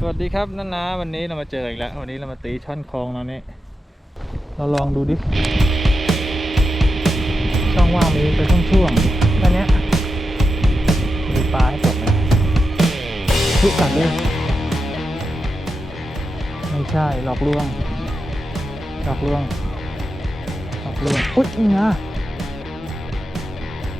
สวัสดีครับนันนาวันนี้เรามาเจออีกแล้ว วันนี้เรามาตีช่อนคลองเราเนี่ยเราลองดูดิ ช่องว่างมีเป็นช่วงๆแค่เนี้มีปลาให้ตกไหมทุกสัตว์เลยไม่ใช่หลอกลวงหลอกลวงหลอกลวงอุ๊ยนี่นะ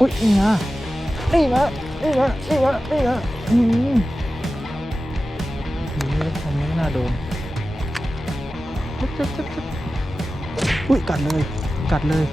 อุ๊ยนี่นะ นี่มานี่มานี่มานี่มาอืมทำนี้ไม่น่าโดนอุ๊ยกัดเลย กัดเลย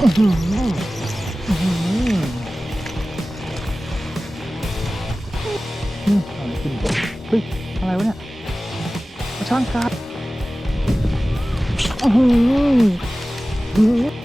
อื้อหืออื้อหืออืมเอาขึ้นเฮ้ย อะไรวะเนี่ยช่อนกัดอื้อหือ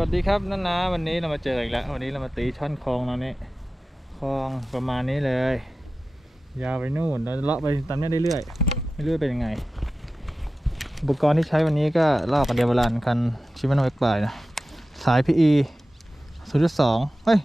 วัสดีครับนันนาวันนี้เรามาเจออีกแล้ว วันนี้เรามาตีช่อนคลองเราเนี่ยคลองประมาณนี้เลย ยาวไปนู่นเราเลาะไปตามนี้เรื่อยๆไม่รู้เป็นยังไง อุปกรณ์ที่ใช้วันนี้ก็ลอกกันเดียวเวลานคันชิวานอยกลายนะ สาย PE 0.2เฮ้ย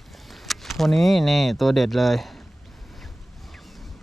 1.2 วันนี้นี่ตัวเด็ดเลย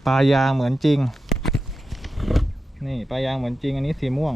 ปลายางเหมือนจริง นี่ปลายางเหมือนจริงอันนี้สีม่วง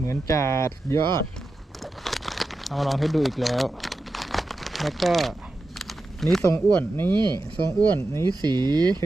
เหมือนจัดยอด เอามาลองเทสดูอีกแล้ว แล้วก็นี้ทรงอ้วนนี่ทรงอ้วนนี่สี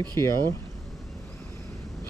เขียว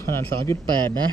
ขนาด 2.8 นะ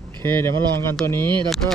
โอเค เดี๋ยวมาลองกันตัวนี้แล้วก็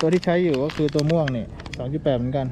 ตัวที่ใช้อยู่ก็คือตัวม่วงเนี่ย2.8 เหมือนกัน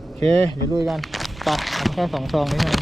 โอเค เดี๋ยวลุยกันไปะทำแค่สองซองนี้นะ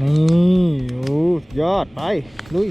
นี่โอ้ยอดไปลุย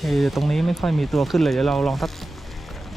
เฮ้ยตรงนี้ไม่ค่อยมีตัวขึ้นเลยเดี๋ยวเราลองสัก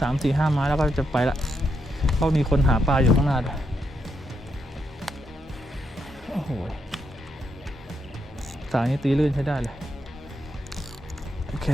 สามสี่ห้าไม้แล้วก็จะไปละเพราะมีคนหาปลาอยู่ข้างหน้าด้วยโอ้โหสายนี้ตีลื่นใช้ได้เลย โอเค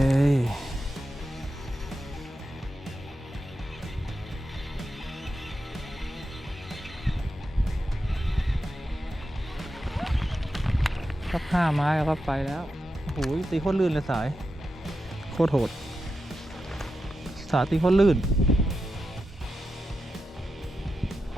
สักห้าไม้แล้วก็ไปแล้วโอ้โหตีโคตรลื่นเลยสาย คตรโหด สาตีโคตรลื่น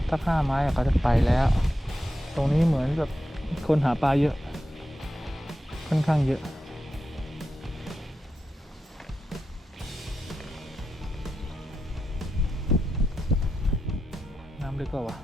สักห้าไม้อะก็จะไปแล้ว ตรงนี้เหมือนแบบคนหาปลาเยอะ ค่อนข้างเยอะน้ำลึกกว่าวะ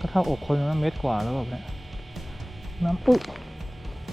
ก็เท่าอกคนนะเม็ดกว่าแล้วแบบเนี้ยน้ำปุ๊บ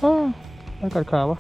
อ้า วไม่กัดขาวะ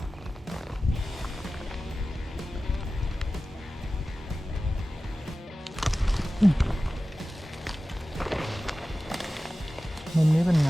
มุมนี้เป็นไง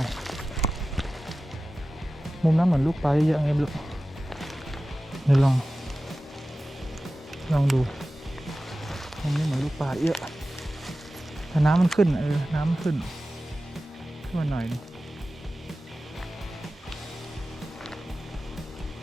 มุมนั้นเหมือนลูกปลาเยอะไงไม่รู้เดี๋ยวลอง ลองดูมุมนี้เหมือนลูกปลาเยอะแต่น้ำมันขึ้นเออ น้ำมันขึ้นขึ้นมาหน่อยนึง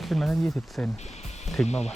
ขึ้นมาตั้งยี่สิบเซนถึงเปล่าวะ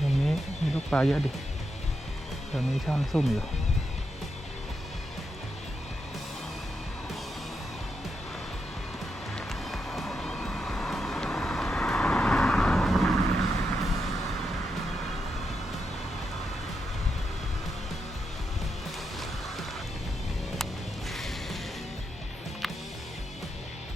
มุมนี้มีลูกปลาเยอะดิเดี๋ยวมีช่อนซุ่มอยู่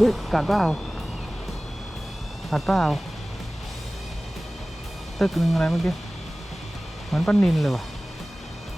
อุ้ยกัดเปล่ากัดเปล่าตึกหนึ่งอะไรเมื่อกี้เหมือนปันนินเลยว่ะ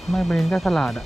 ไม่ปันนินก็สลัดอะ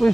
อุ้ย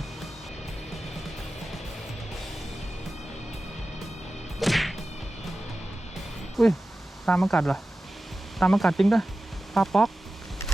อุ้ยตามมันกัดเหรอตามมันกัดจริงด้วยปลาป๊อก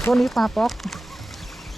ตัวนี้ปลาป๊อก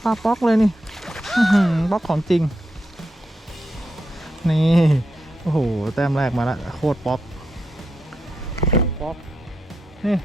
ปลาป๊อกเลยนี่ป๊อกของจริง นี่ โอ้โห แต้มแรกมาแล้วโคตรป๊อปป๊อปนี่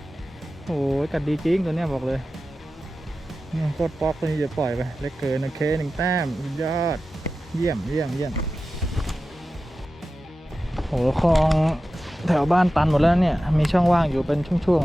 โอ้โหกัดดีจริงตัวเนี้ยบอกเลยเนี่ยโคตรป๊อกตัวนี้จะปล่อยไปเล็กเกินโอเคหนึ่งแต้มยอดเยี่ยมเยี่ยมเยี่ยมโหคลองแถวบ้านตันหมดแล้วเนี่ย มีช่องว่างอยู่เป็นช่วง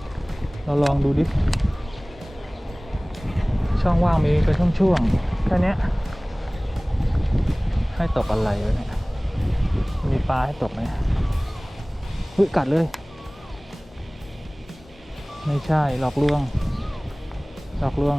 ๆเราลองดูดิช่องว่างมีเป็นช่วงๆแค่เนี้ย ให้ตกอะไรวะเนี่ย มีปลาให้ตกไหมเฮ้ยกัดเลย ไม่ใช่หลอกลวง หลอกลวง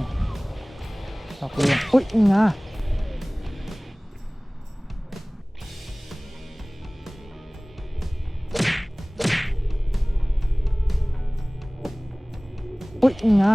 หลอกลวง อุ้ยนี่ไงอุ้ยนี่ไง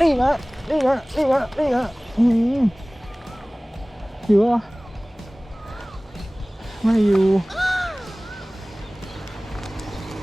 นี่ไงนี่ไงนี่ไงนี่ไงอืมอยู่วะ ไม่อยู่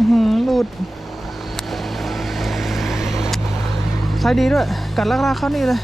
หือหลุดใช้ดีด้วย กัดลากๆเข้านี่เลย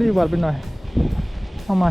รีบวัดไปหน่อยเอาใหม่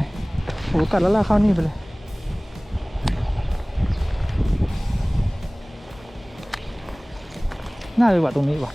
โหกัดลากเข้านี่ไปเลยน่าไปวัดตรงนี้ว่ะ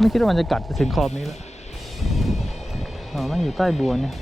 ไม่คิดว่ามันจะกัดถึงขอบนี้แล้วอ๋อมันอยู่ใต้บัวเนี่ย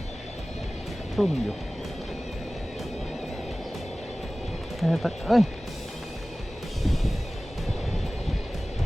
ซุ่มอยู่เอ้ยเอ้ย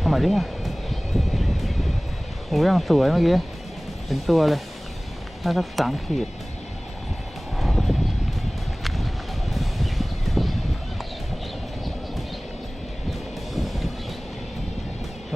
ทำไมดิอะโอ้ยังสวยเมื่อกี้เห็นตัวเลยได้สักสามขีด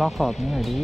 ล็อกขอบนี้หน่อยดิ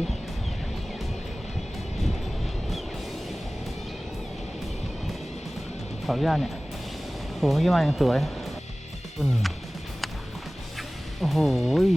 ขอบหญ้าเนี่ยโหเมื่อกี้มาอย่างสวยอืมโอ้โหย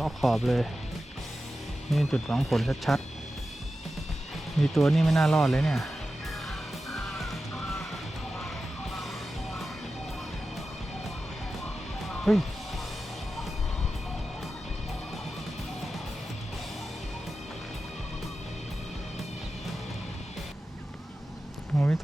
ล็อกขอบเลย นี่จุดหวังผลชัดๆ มีตัวนี่ไม่น่ารอดเลยเนี่ยเฮ้ย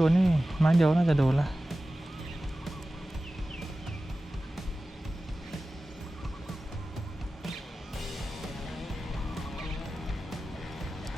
ตัวนี้ไม้เดียวน่าจะโดนละ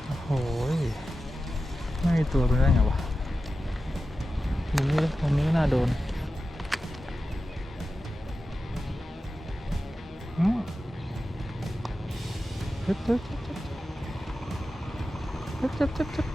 โอ้โหยไม่ตัวเป็นได้ไงวะทีนี้ตรงนี้ก็น่าโดนอืมจึ๊บจึ๊บจึ๊บจึ๊บจึ๊บจึ๊บจึ๊บ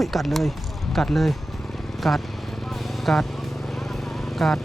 อุ้ยกัดเลย กัดเลย กัด กัด กัด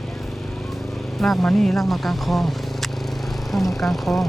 ลากมานี่ลากมากลางคลองลากมากลางคลอง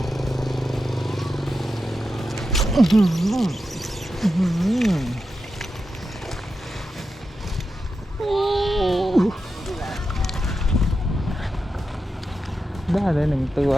ได้เลยหนึ่งตัว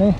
นี่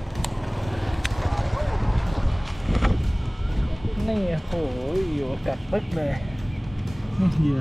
นี่โอ้โหอยู่กัดปึ๊กเลย เฮีย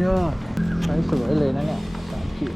ยอดใช้สวยเลยนะเนี่ยสามขีด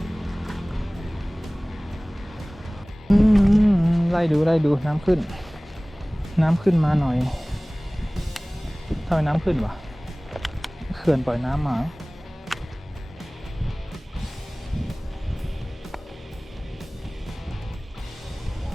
อืมไล่ดูไล่ดูน้ำขึ้น น้ำขึ้นมาหน่อยทำไมน้ำขึ้นวะเขื่อนปล่อยน้ำมา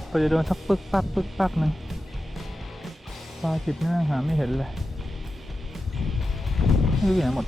ไปจะโดนสักปึ๊กปักปึ๊กปักหนึ่งปลาจิบหน้าหาไม่เห็นเลย ไม่รู้อยู่ไหนหมด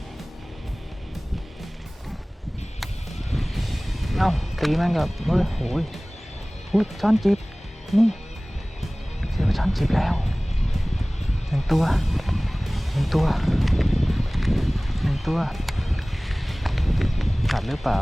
เอ้าตีม่งกับเฮ้ยโหยอุ้ยช้อนจิบ นี่เจอช้อนจิบแล้วหนึ่งตัวหนึ่งตัวหนึ่งตัวกัดหรือเปล่า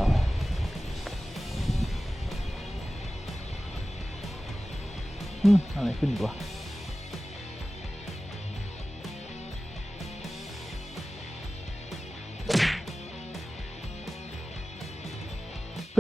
อืมอะไรขึ้นอีกว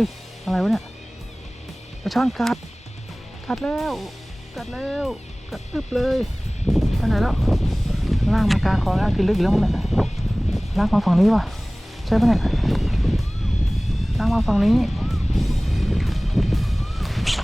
ฮ้ย อะไรวะเนี่ยปลาช่อนกัด กัดแล้ว กัดแล้ว กัดตึบเลยไปไหนแล้วลากมากลางคองลากกินลึกอีกแล้วมั้งเนี่ยลากมาฝั่งนี้วะใช่ปะเนี่ยลากมาฝั่งนี้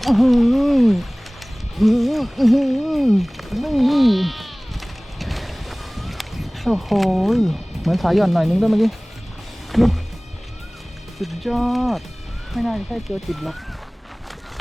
อื้อหืออื้อหืออื้อหืออื้อหือโอ้โหเหมือนสายหย่อนหน่อยนึงด้วยเมื่อกี้สุดยอด ไม่น่าจะใช่ตัวติดหรอก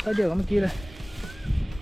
ก็เดียวกับเมื่อกี้เลย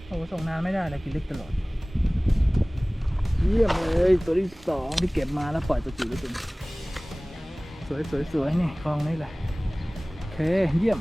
โอ้ส่งนานไม่ได้เลยกินลึกตลอด เยี่ยมเลยตัวที่สองที่เก็บมาแล้วปล่อยตัวจิ๋วไว้ตัวนี้สวยสวยสวยนี่คลองนี่แหละโอเคเยี่ยม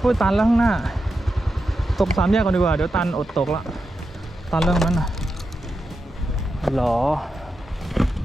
พูดตันแล้วข้างหน้า ตกสามแยกก่อนดีกว่า เดี๋ยวตันอดตกละ ตันเรื่องนั้นน่ะหรอ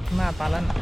ข้างหน้าตันแล้วนะ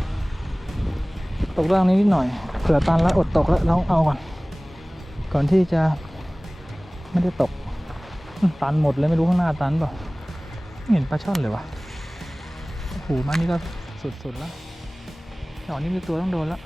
ตกเรื่องนี้นิดหน่อย เผื่อตันแล้วอดตกแล้วเราเอาก่อน ก่อนที่จะไม่ได้ตก ตันหมดเลยไม่รู้ข้างหน้าตันเปล่าไม่เห็นปลาช่อนเลยวะโอ้โหมันนี่ก็สุดๆแล้วแถวนี้มีตัวต้องโดนแล้ว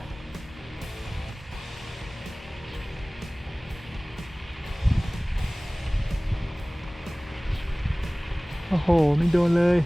โอ้โห ไม่โดนเลย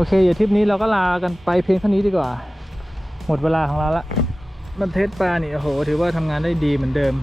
โอเคเดี๋ยวทริปนี้เราก็ลากันไปเพียงเท่านี้ดีกว่า หมดเวลาของเราละมันเทสปลานี่โอ้โห ถือว่าทำงานได้ดีเหมือนเดิม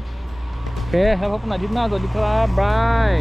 โอเค แล้วพบกันใหม่ทริปหน้า สวัสดีครับบาย